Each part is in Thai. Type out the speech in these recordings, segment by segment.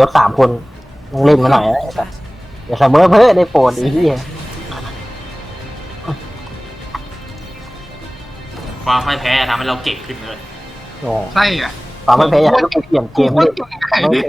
รถสามคนต้องเล่นมาหน่อยนะไอ้สัสอย่าเสมอเพ้อได้โปรดไอ้เหี้ยความไม่แพ้ทำให้เราเก่งขึ้นเลยโอ้ใช่อะความไม่แพ้อยากให้กูเปลี่ยนเกมกูเล่นก็เก่งไงเนี่ย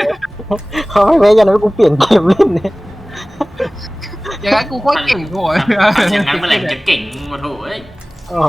เขาไม่แพ้อยากให้กูเปลี่ยนเกมเล่นเนี่ยอย่างนั้นกูโคตรเก่งกูบอกเลยอย่างนั้นเมื่อไหร่มันจะเก่งมาโถเอ้ยอ๋อ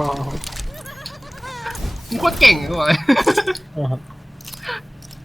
กูโคตรเก่งกูบอกเลย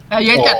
แต่เยอะจัด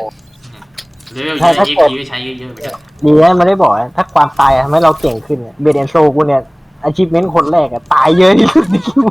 เดี๋ยวใช้เอ็กซ์คิวใช้เยอะๆไปเถอะดีนะมันได้บอกนะถ้าความตายทำให้เราเก่งขึ้นเนี่ยเบเดนโซกูเนี่ยอาชีพเมนคนแรกอะตายเยอะที่สุดในคิว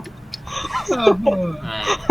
เออ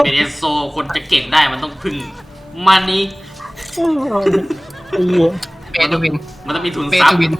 เป็นเอสโซคนจะเก่งได้มันต้องพึ่งมันนี้ไอ้เหี้ยเปตูวินมันต้องมีทุนเปทรัพตูย์วิน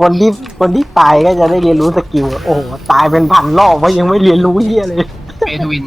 คนที่คนที่ตายก็จะได้เรียนรู้สกิลโอ้โหตายเป็นพันรอบว่ายังไม่เรียนรู้เหี้ยเลยเปตูวิน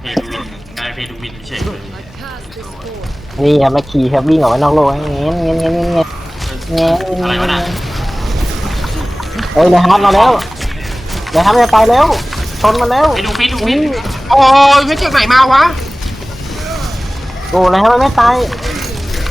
เพดูวินกลายเพดูวินเฉยเลย นี่ครับมาขี่ครับวิ่งออกไปนอกโลกเงี้ยเงี้ยเงี้ยเงี้ยเงี้ยเงี้ยอะไรวะน่ะเฮ้ยนายฮัทมาแล้วนายฮัทจะตายแล้วชนมาแล้วเพดูฟิดูวินโอ้ยเพชรจากไหนมาวะโอ้นายฮัทมันไม่ตาย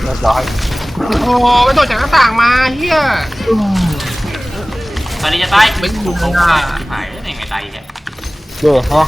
เรียบร้อยโอ้ไปโดดจากหน้าต่างมาเฮียตอนนี้จะตายไม่รู้โอ้นะยหายได้ไงตายอีกแกเย้ฮะ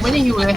ไม่ได้อยู่เลย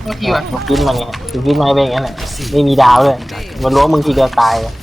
โทษทีว่ะถูกกินมาไงถูกกินมาเป็นอย่างนั้นแหละไม่มีดาวเลยมันรู้ว่ามึงทีเดียวตายอะ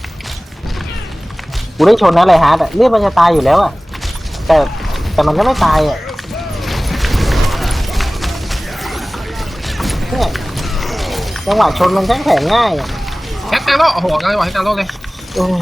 กูได้ชนนะไรฮาร์ดอะเลือดมันจะตายอยู่แล้วอะแต่แต่มันก็ไม่ตายอะเนี่ยจังหวะชนมันแข็งแข็งง่ายอะแฮกกลางโลกโอ้โหกลางโลกแฮกกลางโลกเลย โอ้ย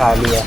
ตายเรีย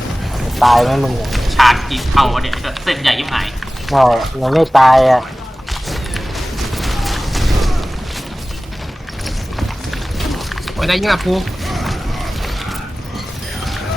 ตายไหมมึงอะฉากจีเข่าวะเนี่ยเส้นใหญ่ยิ่งหายใช่มันไม่ตายอะโอ้ยได้ยิงอะปู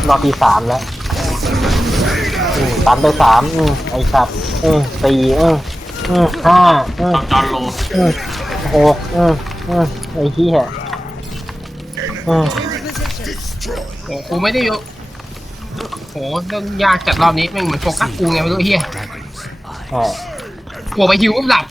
รอบที่สามแล้วอืมตันไปสามอืมไอ้สัตว์อืมสี่อืมอืมห้าอืมตอนจอนโลอืมหกอืมอืมไอ้เหี้ยอืมโอ้กูไม่ได้ยู่ โหเรื่องยากจัดรอบนี้แม่งเหมือนโฟกัสกูไงไม่รู้เฮียใช่กลัวไปฮิวปุ๊บหลับ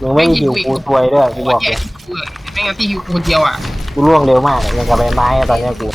มึงไม่มีหิวกูซวยด้วยกูกูบอกแย่เลยกูเลยไม่งั้นที่ฮิวกูคนเดียวอะกูล่วงเร็วมากเลยยังกับใบไม้อะตอนเนี้ยกู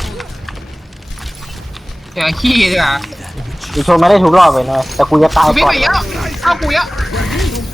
อย่างขี้เลยอะกูชนมาได้ทุกรอบเลยนะแต่กูจะตายกูวิ่งก่อนไปเยอะเข้ากูเยอะ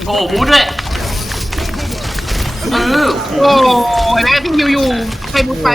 โอ้โหบูทด้วยเออโอ้ยแม่ที่ฮิวอยู่ให้บุญไป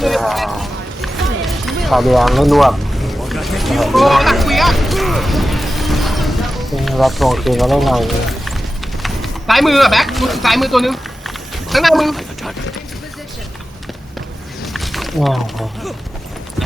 เออตาเดียวไม่รวบ โอ้หลักกูเยรัดทวงคืนมาได้หน่อยนึงซ้ายมืออะแบ็คดูซ้ายมือตัวนึงข้างหน้ามึงอ้าว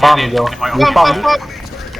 ป้อมเดียวมีป้อมป้ป้ออมมป้อม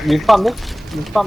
มีป้อะมีป้ม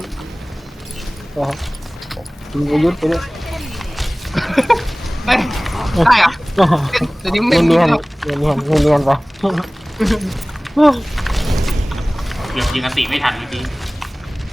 มีอายุไปด้วยเอ้ยได้เหรอะเดี๋ยนี้ไม่เนียนไม่เนียนเนียนเนียนไป กือบยิงอันติไม่ทันเมื่อกี้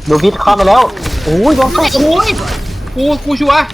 ดูพิษเข้าไปแล้วโอ้ยโดนแตะโอ้ยกูกูชัวร์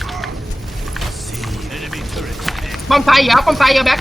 ป้อมไซเหรอป้อมไซเหรอแบ็ค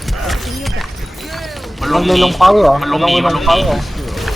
มันลมันงหเลยนีลงพอยต์เหรอมันลงหนีลมันงลงพหอยนีต์เหรอ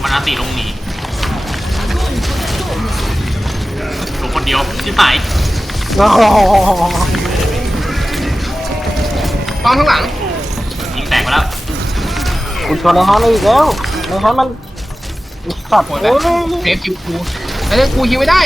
มันอันติลงหนีลงคนเดียวที่หายโอ้โหป้อมข้างหลังยิงแตกไปแล้วคุณชวนในฮาร์ดเลยอีกแล้วในฮาร์ดมันไอ้ สัตว์โอ้ยโอ้แบ็คยเซฟคิวกูแต่เนี่ยกูฮิวไม่ได้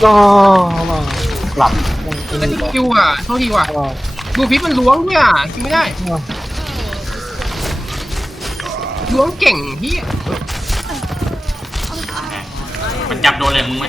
โอ้มาหลับแต่ที่คิวอะโทษทีว่ะดูพิษมันล้วงด้วยอะฮิวไม่ได้ล้วงเก่งเฮียมันจับโดนเลยมึงไหม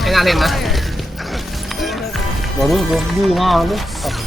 ไม่น่าเล่นนะ เดี๋ยวนี้เดี๋ยวดีหน้ามันดิ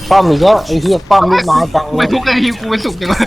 ป้อมอีกแล้วไอ้เหี้ยป้อมลูกไม้จังกูเลไปยทุกเลยฮิวกูไปสุกจังวะ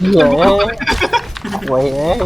เหี้ยเอ้ยโว้ยเอ้ย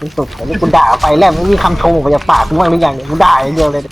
ที่สุดแต่นี่กูด่าไปแล้วไม่มีคำชมออกมาจากปากกูบ้างหรือยังเนี่ยกูด่าอย่างเดียวเลย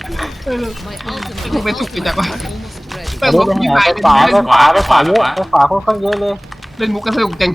กูไปสุกจังวะไปไปมุกที่ไหนขวาไปขวาไปขวาเยอะไปขวาค่อนข้างเยอะเลยเล่นมุกกระสุกจัง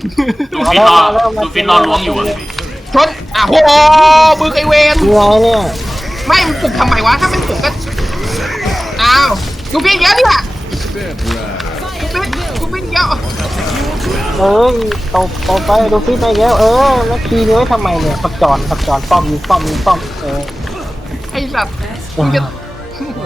ดูฟินรอดูฟินรอล้วงอยู่อะชนอะโอ้โหบึกไอเวนยังไงเนี่ยไม่มันปลุกทำไมวะถ้ามันปลุกก็อ้าว กูเป็นเยอะดิอะกูเป็นกูเป็นเยอะเอ้ยตบตบไปดูฟิตไปแล้วเออแล้วคีย์นี้ไว้ทำไมเนี่ยขับจรขับจรป้อมยิงป้อมยิงป้อมเออไอ้สัตว์กูจะโอ้โห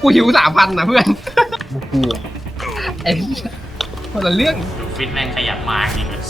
กูหิวสามพันนะเพื่อนเมื่อกี้อะไอ้เหี้ยคนละเรื่องฟิตแม่งขยับมาจริงเลย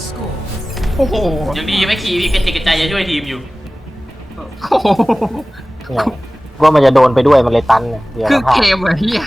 โอ้โหยังดีไม่ขี่พี่กระจิกกระใจจะช่วยทีมอยู่ โอ้โหเนี่ยว่ามันจะโดนไปด้วยมันเลยตันเนี่ยเดี๋ยวคือพลาดเกมอะเฮีย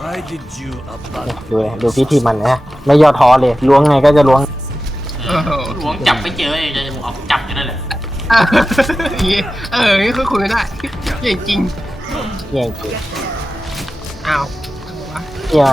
Why did you abandon ดูเลยดูพิธีมันนะไม่ย่อท้อเลยล้วงไงก็จะล้วงเออหลวงจับไม่เจอจะจะเอาจับอยู่นั่นแหละเอออย่างงี้เอออย่างงี้คือคุยกันได้เก่งจริงเยี่ยงจริงอ้าวเที่ย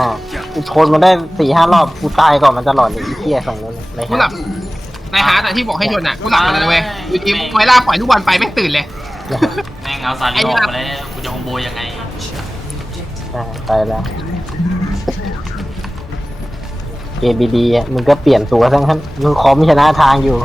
กูชนมันได้สี่ห้ารอบกูตายก่อนมันตลอดเลยไอ้เที่ยสองนู้นน่ะในกูหลับนายฮาร์ดอะที่บอกให้ชนอะกูหลับมาแล้วเว้ยอยู่ดีไวล่าปล่อยลูกบอลไปไม่ตื่นเลย แม่งเอาซาริโออกมาแล้วกูจะคอมโบยังไง อ่าไปแล้วเกมดีๆอะมึงก็เปลี่ยนตัวทั้งทั้งมึงคอมชนะทางอยู่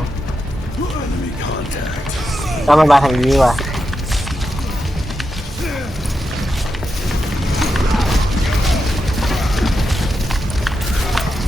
ก็มันมาทางนี้ว่ะ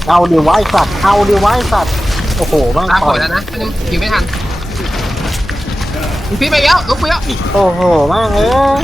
เอาดิไว้สัตว์เอาดิไว้สัตว์โอ้โหแม่งตามต่ปล่ออยยแล้วนะไม่ต้องยิงไม่ทันมึงพี่ไปแล้วลุกไปแล้วโอ้โหแม่งเอ้ย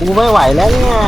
กูไม่ไหวแล้วเนี่ย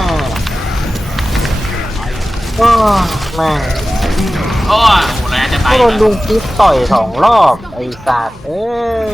โอ้แม่งโอ้โหแล้วจะตายก็โดนลุงกิ๊ฟต่อยสองรอบไอ้สัตว์เอ้ย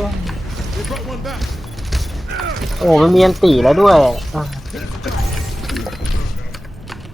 โอ้มันมีอันตีแล้วด้วยอะ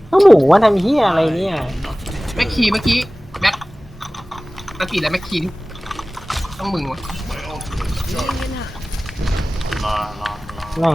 แล้วหมูว่าทำเฮียอะไรเนี่ยแม็กคีเมื่อกี้แม็กตะกี้แล้วแม็กคีต้องมึงวะรอรอรอ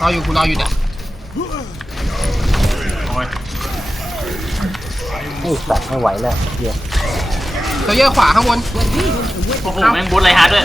รออยู่กูรออยู่เนี่ โอ้ยไอ้สัตว์ไม่ไหวแล้วเฮียตัวเยอะขวาข้างบนโอ้โหแม่งบูทไรฮาร์ดด้วย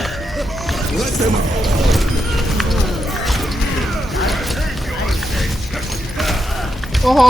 โอ้โห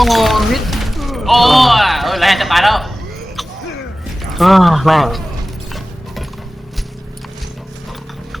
วิทโอ้ยเออไรฮาร์ดจะตายแล้วอ้าแม่ง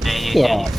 เจ๊เจ๊เฮียเจ๊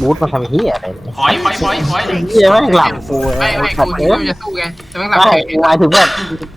บูทมาทำเฮียอะไรเนี่ยถอยถอยถอยถอยเฮียแม่งหลับกูไม่ไอ้ไม่สัตกูว์คิดเอ้ว่ายจะสู้ไงแต่แม่งหลับไม่เฉยกูหมายถึงแบบ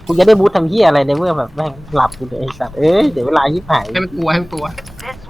กูจะได้บูททำเฮียอะไรในเมื่อแบบแม่งหลับกูเลยไอ้สัตว์เอ้ยเดี๋ยวเวลายิบหายให้มันกลัวให้มันกลัว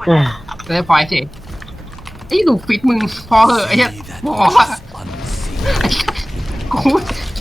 เอ้ยจะได้พอยเฉยไอ้ดูฟิตมึงพอเหอะไอ้เหี้ยบอกว่ากู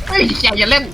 ไม่อยากจะเล่น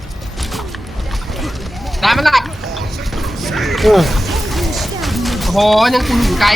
ได้ไหมล่ะอืมโอ้โหยังกูอยู่ไกล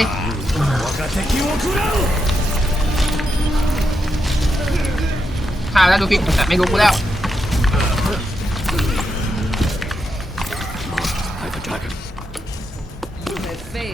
ข่าวแล้วดูฟิตแต่ไม่รู้กูแล้ว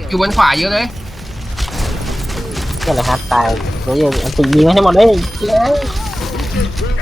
อยู่บนขวาเยอะเลยก็เลยครับตายตัวเองอันตียิงไม่ให้หมดเลยเย้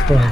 เอ้ย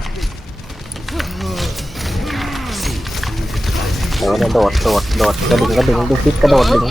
โอ้ยเนี่ยโดดโดดโดดกระดึงกระดึงดูฟิตกระโดดดึง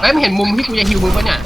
เฮ้ยมึงเห็นมุมที่กูจะฮิวมึงปะเนี่ย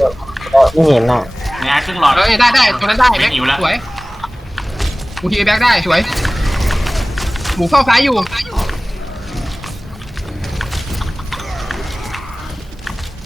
เออไม่เห็นน่ะ เนี่ยครึ่งหลอดเอ้ยได้ได้ตรงนั้นได้แม็กหิวแล้ว สวย กูทีแบ็กได้สวยหมูเข้าซ้ายอยู่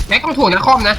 แม็กต้องถ่วงนะคอมนะ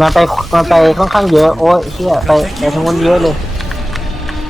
มาไปมาไปค่อนข้างเยอะ โอ้ยเชี่ยไปไปทางนู้นเยอะเลย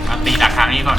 มาตีดักทางนี้ก่อน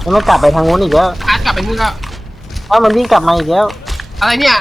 แล้วมันกลับไปทางนู้นอีกแล้วอาร์ตกลับไปนู่นแล้วถ้ามันวิ่งกลับมาอีกแล้วอะไรเนี่ย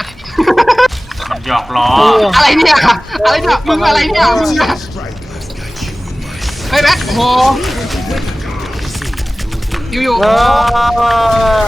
มันหยอกล้อนี่อะไรเนี่ย อะไรเนี่ย มึงอะไรเนี่ยมึงอะเฮ้ยแม็กโอ้โหอยู่อยู่เออ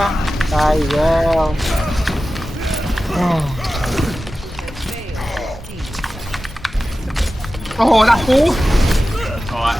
ตายอีกแล้วแม่โอ้โหดักกูโอ้ย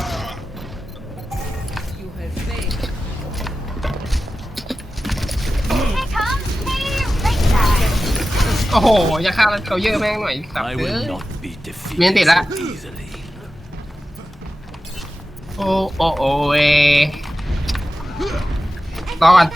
โอ้โหอย่าฆ่าเราเยอะแม่งหน่อยสับ I เอ้ will ย not be defeated Miễn tiền đã. so easily. โอ้โอ้โอ้เอรอก่อน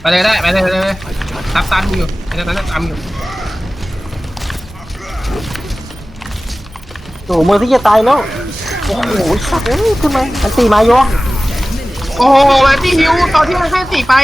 ไปเลยได้ไปเลยไปเลยตามตามมึงอยู่ไปเลยตามตามมึงอยู่โอ้โหมือที่จะตายแล้ว โอ้โหสัตว์เอ้ยขึ้นมาอันตีมาโยงโอ้โหแมนตี้ฮิวตอนที่มันให้สี่ไป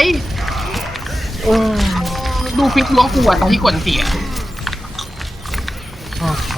เออดูฟิตล้วงกูอะตอนที่กดเสียโอ้โห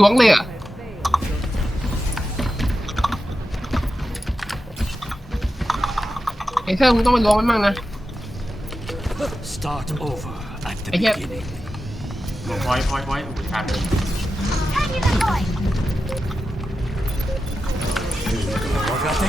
ล้วงเลยเหรอ่ะไอ้เธอมึงต้องไปล้วงมันบ้างนะ Start over at the I hear- beginning. ลงพอยพอยพอยอุปทาน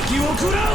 敵を食らう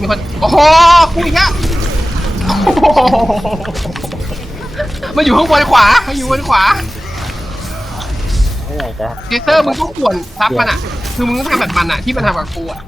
มีคน โอ้โหกูอีกแล้วโอ้โห มาอยู่ข้างบนขวามาอยู่บนขวาไม่อยากจะเจเซอร์มึงต้องขวนซับมันอะ คือมึงต้องทำแบบมันอะที่มันทำกับกูอะ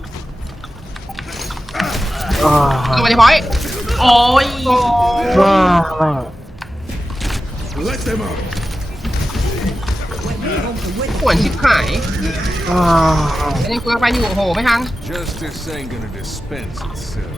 อ้าตัวนี้พอยโอ้ยว้าไม่งขวนชิบหายอ้าอันนี้กูไปอยู่โอ้โหไม่ทัน Justice ain't gonna dispense itself.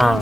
ริงอ่าๆ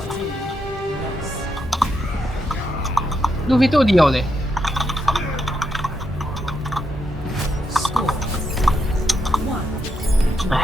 ดูพี่ตู้เดียวเลยแหม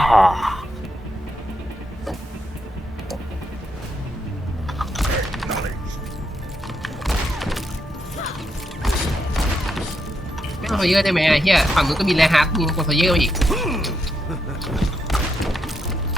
ไม่เอาโซเยอร์ได้ไหมไอ้เหี้ยฝั่งนู้นก็มีแรฮาร์ดมีคนโซเยอร์มาอีก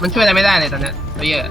มันช่วยอะไรไม่ได้เลยตอนเนี้ยโซเยอร์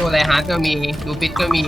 ตัวแรฮาร์ดก็มีดูปิดก็มี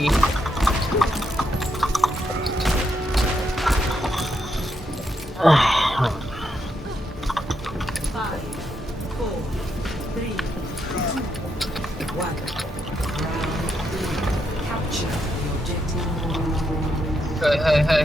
เฮ้ยเฮ้ยเฮ้ย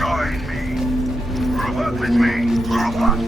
Join me. Group up with me. Group up.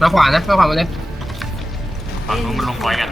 มาขวานะมาขวามดเลยฝั่งนู้นมันลงพอยกัน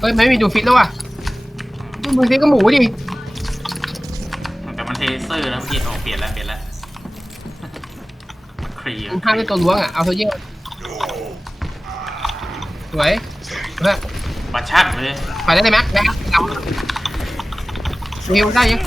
เฮ้ยไม่มีดูฟิตแล้วว่ะดูฟิตก็หมูดิแต่มันเทเซอร์แล้วเมื่อกี้โอ้เปลี่ยนแล้วเปลี่ยนแล้วครีมมันข้างด้วยตัวล้วงอะเอาโซเยอร์สวยเฮ้ยบัตชัดเลยไปได้เลยแม็กแม็กเอาวิวได้ยัง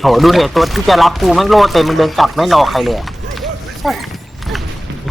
โหดูเนี่ยตัวที่จะรับกูแม่งโลเต็มมึงเดินกลับไม่รอใครเลยอะ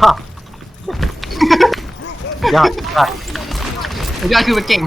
ยอดยอดยอด สุดยอดคือมันเก่ง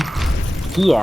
เฮีย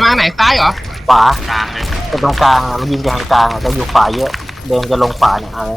มาไหนซ้ายเหรอ ขวากลางเลยแต่ตรงกลางอะมันยิงจากทางกลางอะจะอยู่ขวาเยอะ เดินจะลงขวาเนี่ยอะไร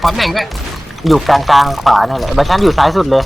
ขอตำแหน่งด้วยอยู่กลางกลางๆขวาเนี่ยแหละบัชชันอยู่ซ้ายสุดเลย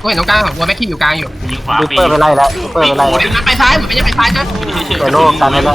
กูเห็นตรงกลางของวัวแม็กกี้อยู่กลางอยู่ยิงขวาดูปีเปอร์ไปไล่แล้วดูเปอร์ไปไล่โอ้แล้วยมันไปซ้ายเหมือนไม่ใช่ไปซ้ายนะ แต่โลกกันไปแล้ว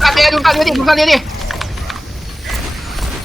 หมดดูการเรียนดูการเรียนดิดูการเรียนดิ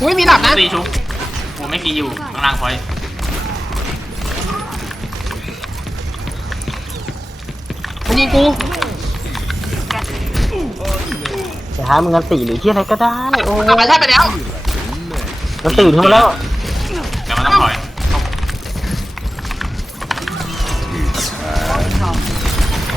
อุ้ยมีหลับนะตีชุบกูไม่กีอยู่ข้างล่างพอยมันยิงกูจะหามึงกันตีหรือที่อะไรก็ได้โอ้กลับมาใช่ไปแล้วมันตื่นขึ้นมาแล้วแต่มันต้องถอย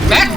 แม็ก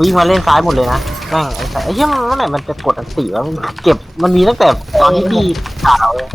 วิ่งมาเล่นซ้ายหมดเลยนะแม่งไอ้สายไอ้เหี้ยมันเมื่อไหร่มันจะกดอันตีวะมันเก็บมันมีตั้งแต่ตอนที่พี่ขาวเลย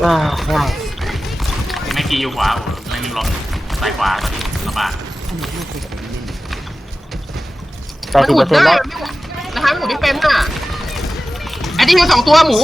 เออง่ายไม่กีอยู่ขวาโอ้ไม่มีลมซ้ายขวาตอนนี้ลำบากแปดสิบหเปมุอร์เซ็นต์นได้แล้วนะคะไม่หมุนไม่เป็นอะไอ้นี่มีสองตัวหมู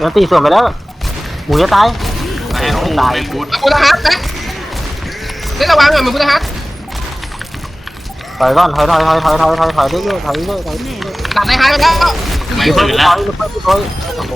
มันตีส่วนไปแล้ว หมูจะตายแต่โอ้โหเป็นบูทมาบูรฮัทนะเล่นระวังหน่อยมาบูรฮัท ถอยก่อนถอยถอยถอยถอยถอยถอยถอยเรื่อยๆถอยเรื่อยๆถอยเรื่อยหลับในฮาร์ดไปแล้วไม่ๆถอยตื่นถแล้วอยถอยถอยโอ้โห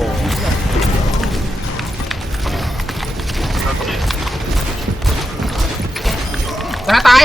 นะตาย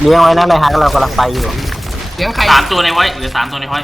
เลี้ยงไว้นะเลยฮะเรากำลังไปอยู่เสียงใครสามตัวในไว้เหลือสามตัวในพอย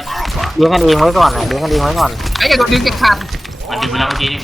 เลี้ยงกันเองไว้ก่อนนะเลี้ยงกันเองไว้ก่อนไอ้อย่าโดนดึงเจ็บขาดมันดึงไปแล้วเมื่อกี้นี่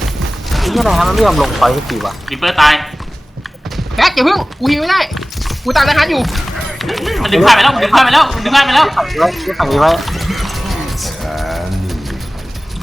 นี่อะไรฮะมันไม่ยอมลงถอยสักทีวะริปเปอร์ตายแบ็คอย่าเพิ่งกูฮิวไม่ได้กูตามนะฮาร์ดอยู่ มันดึงพลาดไปแล้วมันดึงพลาดไปแล้วมันดึงพลาดไปแล้วฝั่งนี้ไว้ฝั่งไว้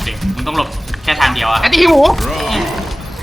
เด็กมึงต้องหลบแค่ทางเดียวอะไอ้ตีหิวหมู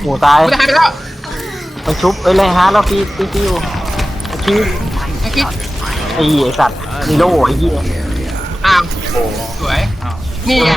หูตายกูจะหายไปแล้วมันชุบเอ้ยเลยฮะเราฟีฟีฟิวไอ้คิวไอ้คิดไอ้ไอ้สัตว์นีโร่ไอ้เหี้ยอ้าวสวยนี่ไง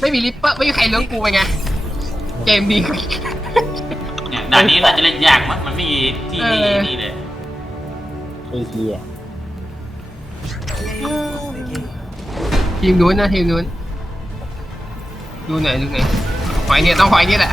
ไม่มีลิปเปอร์ไม่มีใครเลี้ยงกูไปไงเกมดีเนี่ยด่านนี้น่าจะเล่นยากมั้งมันไม่มีที่นี่เออนี่เลยไอ้เหี้ย ทีมนู้นนะทีมนู้นดูไหนอยดูไหนอยหอยเนี่ยต้องหอยนี่แหละ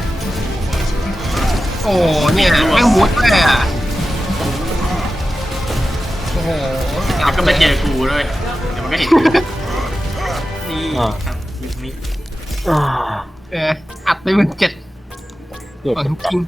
โอ้เนี่ยแม่งมุดเลยอะโอ้โหแล้วก็ไปเจอกูด้วยเดี๋ยวมันก็เห็นนี่ครับนี่อ่าเอออัดไปหมื่นเจ็ดเหี้ยเออทุกทีม